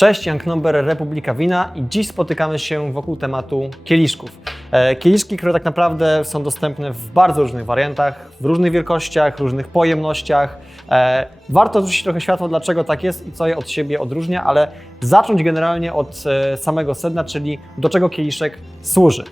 Cześć, Jan Knober, Republika Wina i dziś spotykamy się wokół tematu kieliszków. E, Kieliszki, które tak naprawdę są dostępne w bardzo różnych wariantach, w różnych wielkościach, różnych pojemnościach. E, Warto zwrócić trochę światło, dlaczego tak jest i co je od siebie odróżnia, ale zacząć generalnie od e, samego sedna, czyli do czego kieliszek służy.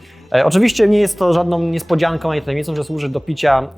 Oczywiście nie jest to żadną niespodzianką ani tajemnicą, że służy do picia,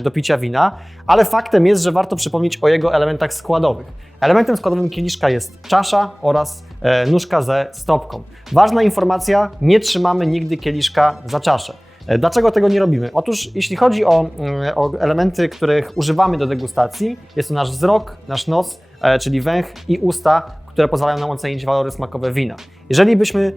do picia wina, ale faktem jest, że warto przypomnieć o jego elementach składowych. Elementem składowym kieliszka jest czasza oraz e, nóżka ze stopką. Ważna informacja, nie trzymamy nigdy kieliszka za czaszę. E, Dlaczego tego nie robimy? Otóż jeśli chodzi o, mm, o elementy, których używamy do degustacji, jest to nasz wzrok, nasz nos, e, czyli węch i usta, które pozwalają nam ocenić walory smakowe wina. Jeżeli byśmy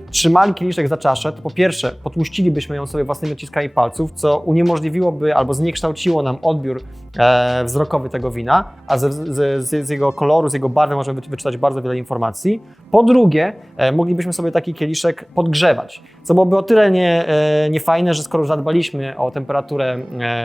trzymali kieliszek za czaszę, to po pierwsze potłuścilibyśmy ją sobie własnymi odciskami palców, co uniemożliwiłoby albo zniekształciło nam odbiór e, wzrokowy tego wina, a z, z, z jego koloru, z jego barwy możemy wy- wyczytać bardzo wiele informacji. Po drugie, e, moglibyśmy sobie taki kieliszek podgrzewać, co byłoby o tyle nie, e, niefajne, że skoro już zadbaliśmy o temperaturę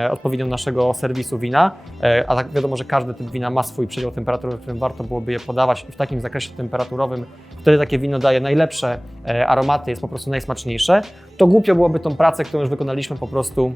e, odpowiednią naszego serwisu wina, e, a tak wiadomo, że każdy typ wina ma swój przedział temperatury, w którym warto byłoby je podawać i w takim zakresie temperaturowym, wtedy takie wino daje najlepsze e, aromaty, jest po prostu najsmaczniejsze, to głupio byłoby tą pracę, którą już wykonaliśmy po prostu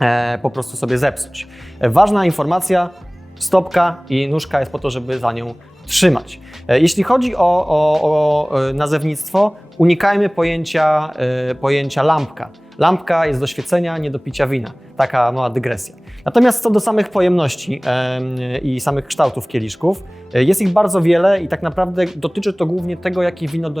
e, po prostu sobie zepsuć. E, Ważna informacja, stopka i nóżka jest po to, żeby za nią trzymać. Jeśli chodzi o, o, o nazewnictwo, unikajmy pojęcia, pojęcia lampka. Lampka jest do świecenia, nie do picia wina. Taka mała dygresja. Natomiast co do samych pojemności em, i samych kształtów kieliszków, e, jest ich bardzo wiele i tak naprawdę dotyczy to głównie tego, jakie wino do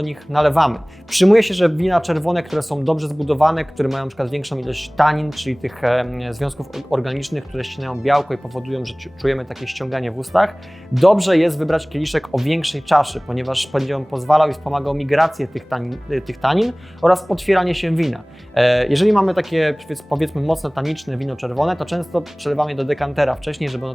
nich nalewamy. Przyjmuje się, że wina czerwone, które są dobrze zbudowane, które mają przykład większą ilość tanin, czyli tych związków organicznych, które ścinają białko i powodują, że czu- czujemy takie ściąganie w ustach, dobrze jest wybrać kieliszek o większej czaszy, ponieważ będzie on pozwalał i wspomagał migrację tych tanin, y, tych tanin oraz otwieranie się wina. E, Jeżeli mamy takie powiedz- powiedzmy mocno taniczne wino czerwone, to często przelewamy do dekantera wcześniej, żeby ono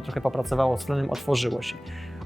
trochę popracowało z tlenem, otworzyło się.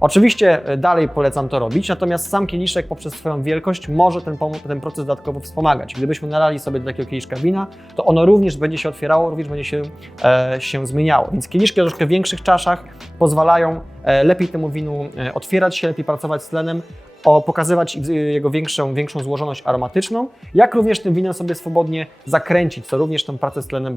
Oczywiście e, dalej polecam to robić, natomiast sam kieliszek poprzez swoją wielkość może ten, ten proces dodatkowo wspomagać. Gdybyśmy nalali sobie do takiego kieliszka wina, to ono również będzie się otwierało, również będzie się, e, się zmieniało. Więc kieliszki o troszkę większych czaszach pozwalają e, lepiej temu winu e, otwierać się, lepiej pracować z tlenem, o, pokazywać y, jego większą, większą złożoność aromatyczną, jak również tym winem sobie swobodnie zakręcić, co również tę pracę z tlenem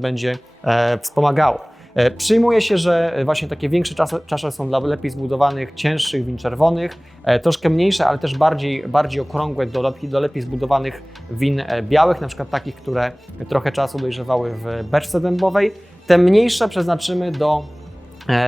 będzie e, wspomagało. E, Przyjmuje się, że właśnie takie większe czas- czasze są dla lepiej zbudowanych, cięższych win czerwonych, e, troszkę mniejsze, ale też bardziej, bardziej okrągłe do, lepiej- do lepiej zbudowanych win e, białych, na przykład takich, które trochę czasu dojrzewały w beczce dębowej. Te mniejsze przeznaczymy do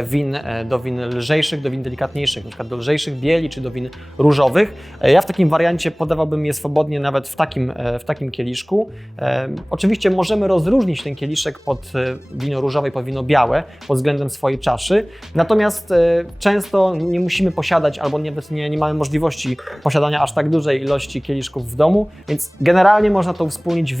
win, e, do win lżejszych, do win delikatniejszych, przykład do lżejszych bieli czy do win różowych. E, Ja w takim wariancie podawałbym je swobodnie nawet w takim, e, w takim kieliszku. E, Oczywiście możemy rozróżnić ten kieliszek pod e, wino różowe i pod wino białe pod względem swojej czaszy, natomiast e, często nie musimy posiadać albo nawet nie, nie mamy możliwości posiadania aż tak dużej ilości kieliszków w domu, więc generalnie można to wspólnić w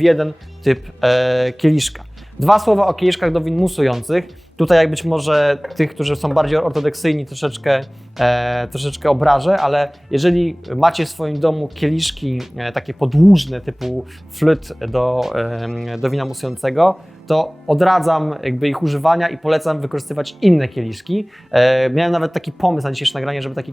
jeden typ e, kieliszka. Dwa słowa o kieliszkach do win musujących. Tutaj jak być może tych, którzy są bardziej ortodoksyjni, troszeczkę, e, troszeczkę obrażę, ale jeżeli macie w swoim domu kieliszki e, takie podłużne typu flyt do, em, do wina musującego, to odradzam jakby ich używania i polecam wykorzystywać inne kieliszki. E, miałem nawet taki pomysł na dzisiejsze nagranie, żeby taki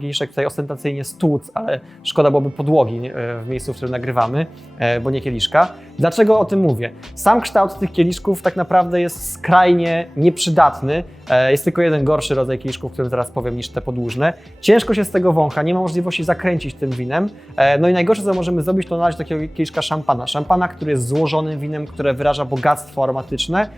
kieliszek tutaj ostentacyjnie stłuc, ale szkoda byłoby podłogi e, w miejscu, w którym nagrywamy, e, bo nie kieliszka. Dlaczego o tym mówię? Sam kształt tych kieliszków tak naprawdę jest skrajnie nieprzydatny. E, Jest tylko jeden gorszy rodzaj kieliszków, o którym teraz powiem, niż te podłużne. Ciężko się z tego wącha, nie ma możliwości zakręcić tym winem. E, No i najgorsze, co możemy zrobić, to nalać takiego kieliszka szampana. Szampana, który jest złożonym winem, które wyraża bogactwo aromatyczne.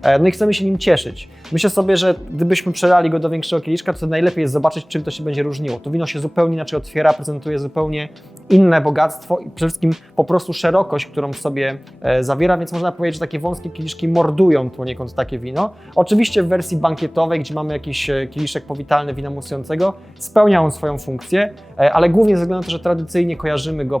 E, No i chcemy się nim cieszyć. Myślę sobie, że gdybyśmy przelali go do większego kieliszka, to najlepiej jest zobaczyć, czym to się będzie różniło. To wino się zupełnie inaczej otwiera, prezentuje zupełnie inne bogactwo i przede wszystkim po prostu szerokość, którą sobie zawiera, więc można powiedzieć, że takie wąskie kieliszki mordują poniekąd takie wino. Oczywiście w wersji bankietowej, gdzie mamy jakiś e, kieliszek powitalny wina musującego, spełnia on swoją funkcję, e, ale głównie ze względu na to, że tradycyjnie kojarzymy go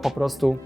po prostu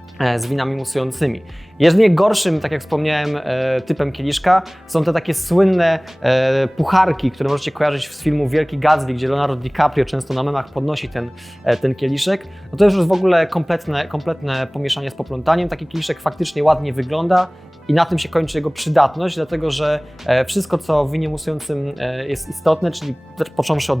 z winami musującymi. Jedynie gorszym, tak jak wspomniałem, e, typem kieliszka są te takie słynne e, pucharki, które możecie kojarzyć z filmu Wielki Gatsby, gdzie Leonardo DiCaprio często na memach podnosi ten, e, ten kieliszek. No to już jest w ogóle kompletne, kompletne pomieszanie z poplątaniem. Taki kieliszek faktycznie ładnie wygląda i na tym się kończy jego przydatność, dlatego że e, wszystko, co w winie musującym e, jest istotne, czyli począwszy od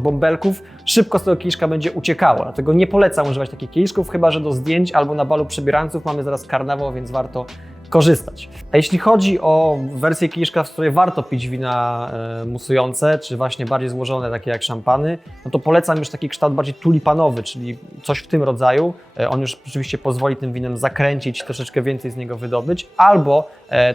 bąbelków, szybko z tego kieliszka będzie uciekało. Dlatego nie polecam używać takich kieliszków, chyba że do zdjęć albo na balu przebierańców. Mamy zaraz karnawał, więc warto korzystać. A jeśli chodzi o wersję kieliszka, w której warto pić wina e, musujące, czy właśnie bardziej złożone, takie jak szampany, no to polecam już taki kształt bardziej tulipanowy, czyli coś w tym rodzaju. E, on już rzeczywiście pozwoli tym winem zakręcić, troszeczkę więcej z niego wydobyć, albo e,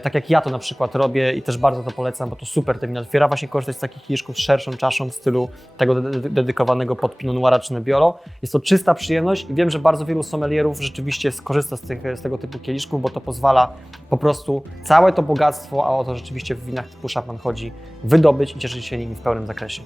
tak jak ja to na przykład robię i też bardzo to polecam, bo to super te wina otwiera, właśnie korzystać z takich kieliszków z szerszą czaszą w stylu tego de- dedykowanego pod Pinot Noira czy Nebbiolo. Jest to czysta przyjemność i wiem, że bardzo wielu sommelierów rzeczywiście skorzysta z, tych, z tego typu kieliszków, bo to pozwala po prostu całe to bogactwo, a o to rzeczywiście w winach typu szampan chodzi, wydobyć i cieszyć się nimi w pełnym zakresie.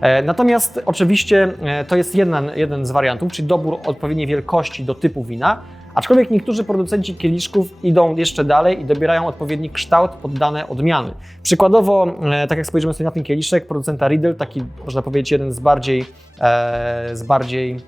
E, Natomiast oczywiście e, to jest jeden, jeden z wariantów, czyli dobór odpowiedniej wielkości do typu wina, aczkolwiek niektórzy producenci kieliszków idą jeszcze dalej i dobierają odpowiedni kształt pod dane odmiany. Przykładowo, e, tak jak spojrzymy sobie na ten kieliszek producenta Riedel, taki można powiedzieć jeden z bardziej, z bardziej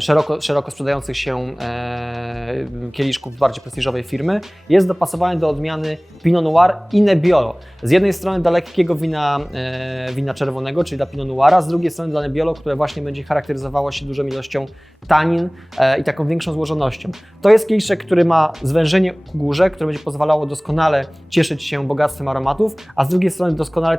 szeroko, szeroko sprzedających się e, kieliszków bardziej prestiżowej firmy, jest dopasowany do odmiany Pinot Noir i Nebbiolo. Z jednej strony dla lekkiego wina, e, wina czerwonego, czyli dla Pinot Noira, z drugiej strony dla Nebbiolo, które właśnie będzie charakteryzowało się dużą ilością tanin e, i taką większą złożonością. To jest kieliszek, który ma zwężenie ku górze, które będzie pozwalało doskonale cieszyć się bogactwem aromatów, a z drugiej strony doskonale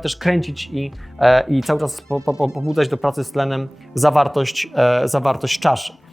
też kręcić i, e, i cały czas po, po, po, pobudzać do pracy z tlenem zawartość, e, zawartość czaszy. E,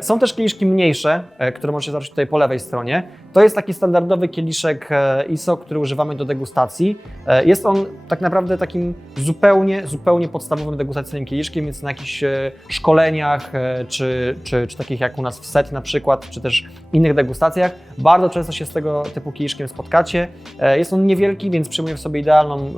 Są też kieliszki mniejsze, e, które możecie zobaczyć tutaj po lewej stronie. To jest taki standardowy kieliszek e, ISO, który używamy do degustacji. E, Jest on tak naprawdę takim zupełnie, zupełnie podstawowym degustacyjnym kieliszkiem, więc na jakichś e, szkoleniach, e, czy, czy, czy takich jak u nas w SET na przykład, czy też innych degustacjach, bardzo często się z tego typu kieliszkiem spotkacie. E, Jest on niewielki, więc przyjmuje w sobie idealną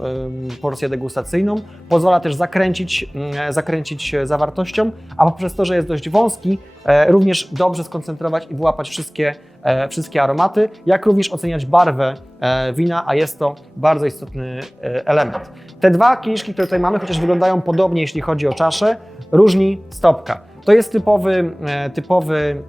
porcję degustacyjną. Pozwala też zakręcić, mm, zakręcić e, zawartością, a poprzez to, że jest dość wąski, e, również dobrze skoncentrować i wyłapać wszystkie, e, wszystkie aromaty, jak również oceniać barwę e, wina, a jest to bardzo istotny e, element. Te dwa kieliszki, które tutaj mamy, chociaż wyglądają podobnie, jeśli chodzi o czaszę, różni stopka. To jest typowy, e, typowy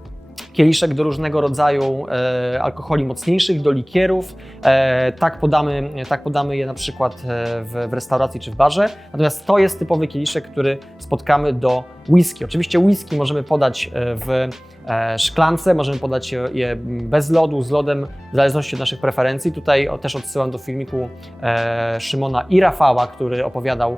kieliszek do różnego rodzaju e, alkoholi mocniejszych, do likierów. E, tak, podamy, tak podamy je na przykład e, w restauracji czy w barze. Natomiast to jest typowy kieliszek, który spotkamy do whisky. Oczywiście whisky możemy podać e, w e, szklance, możemy podać je- bez lodu, z lodem, w zależności od naszych preferencji. Tutaj też odsyłam do filmiku e, Szymona i Rafała, który opowiadał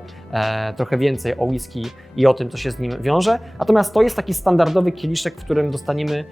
trochę więcej o whisky i o tym, co się z nim wiąże. Natomiast to jest taki standardowy kieliszek, w którym dostaniemy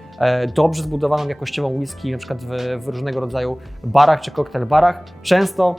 dobrze zbudowaną jakościową whisky, na przykład w, w różnego rodzaju barach czy koktajl barach. Często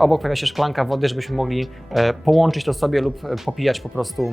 obok pojawia się szklanka wody, żebyśmy mogli połączyć to sobie lub popijać po prostu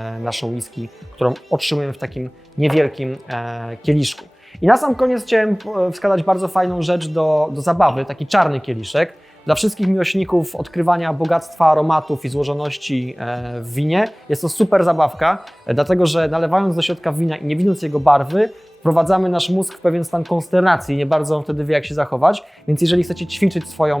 naszą whisky, którą otrzymujemy w takim niewielkim e, kieliszku. I na sam koniec chciałem e, wskazać bardzo fajną rzecz do, do zabawy, taki czarny kieliszek. Dla wszystkich miłośników odkrywania bogactwa aromatów i złożoności e, w winie jest to super zabawka, dlatego że nalewając do środka wina i nie widząc jego barwy, wprowadzamy nasz mózg w pewien stan konsternacji, nie bardzo on wtedy wie, jak się zachować. Więc jeżeli chcecie ćwiczyć swoją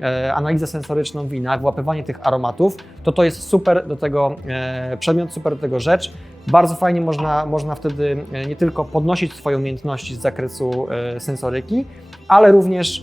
e, analizę sensoryczną wina, wyłapywanie tych aromatów, to to jest super do tego e, przedmiot, super do tego rzecz. Bardzo fajnie można, można wtedy e, nie tylko podnosić swoje umiejętności z zakresu e, sensoryki, ale również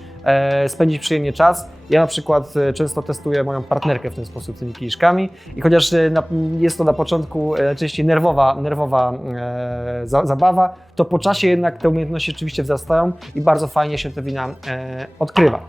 spędzić przyjemnie czas. Ja na przykład e, często testuję moją partnerkę w ten sposób tymi kieliszkami i chociaż e, jest to na początku e, najczęściej nerwowa, nerwowa e, za, zabawa, to po czasie jednak te umiejętności rzeczywiście wzrastają i bardzo fajnie się te wina e, odkrywa.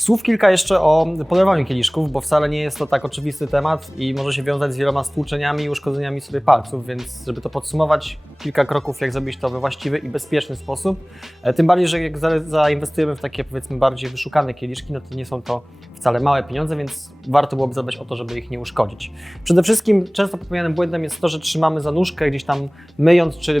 Słów kilka jeszcze o polerowaniu kieliszków, bo wcale nie jest to tak oczywisty temat i może się wiązać z wieloma stłuczeniami i uszkodzeniami sobie palców, więc żeby to podsumować, kilka kroków, jak zrobić to we właściwy i bezpieczny sposób. E, Tym bardziej, że jak za- zainwestujemy w takie powiedzmy bardziej wyszukane kieliszki, no to nie są to wcale małe pieniądze, więc warto byłoby zadbać o to, żeby ich nie uszkodzić. Przede wszystkim często popełnianym błędem jest to, że trzymamy za nóżkę gdzieś tam myjąc czy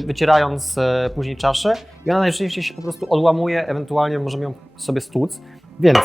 wycierając e, później czaszę i ona najczęściej się po prostu odłamuje, ewentualnie możemy ją sobie stłuc. Więc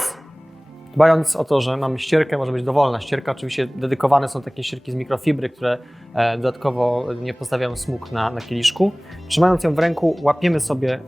dbając o to, że mamy ścierkę, może być dowolna ścierka. Oczywiście dedykowane są takie ścierki z mikrofibry, które e, dodatkowo nie postawiają smug na, na kieliszku. Trzymając ją w ręku, łapiemy sobie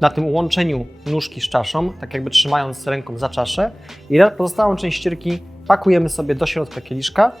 na tym łączeniu nóżki z czaszą, tak jakby trzymając ręką za czaszę i pozostałą część ścierki pakujemy sobie do środka kieliszka,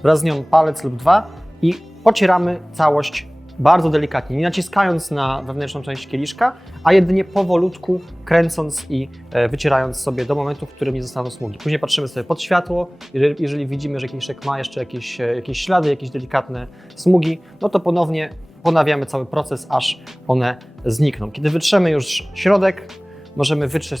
wraz z nią palec lub dwa i pocieramy całość bardzo delikatnie, nie naciskając na wewnętrzną część kieliszka, a jedynie powolutku kręcąc i e, wycierając sobie do momentu, w którym nie zostaną smugi. Później patrzymy sobie pod światło, jeżeli, widzimy, że kieliszek ma jeszcze jakieś, e, jakieś ślady, jakieś delikatne smugi, no to ponownie ponawiamy cały proces, aż one znikną. Kiedy wytrzemy już środek, możemy wytrzeć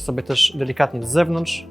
sobie też delikatnie z zewnątrz.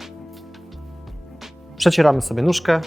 Przecieramy sobie nóżkę.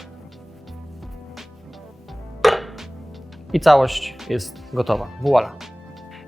I całość jest gotowa. Voila.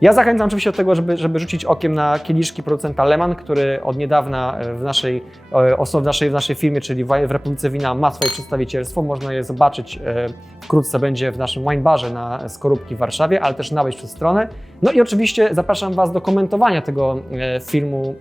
Ja zachęcam oczywiście do tego, żeby, żeby rzucić okiem na kieliszki producenta Leman, który od niedawna e, w naszej, e, w naszej, w naszej firmie, czyli w Republice Wina, ma swoje przedstawicielstwo. Można je zobaczyć e, wkrótce będzie w naszym wine barze na Skorupki w Warszawie, ale też na wejść przez stronę. No i oczywiście zapraszam Was do komentowania tego filmu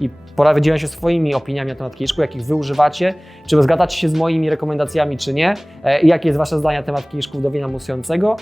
i pora wydzielenia się swoimi opiniami na temat kieliszku, jakich Wy używacie, czy zgadzacie się z moimi rekomendacjami, czy nie, i jakie jest Wasze zdanie na temat kieliszków do wina musującego.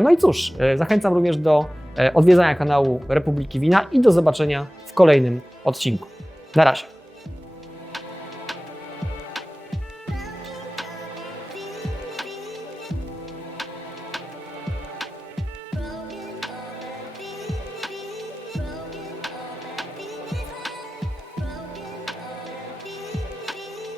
No i cóż, zachęcam również do odwiedzania kanału Republiki Wina i do zobaczenia w kolejnym odcinku. Na razie.